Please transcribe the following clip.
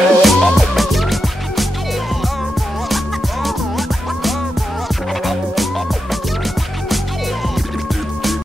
Bye.